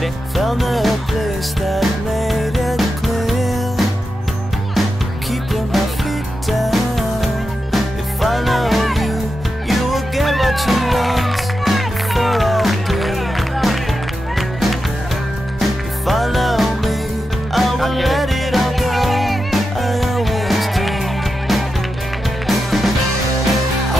City. Found the place that made.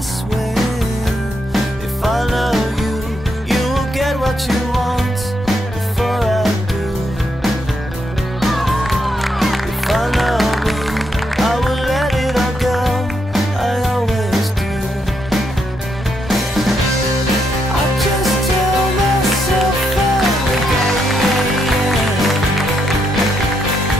This way.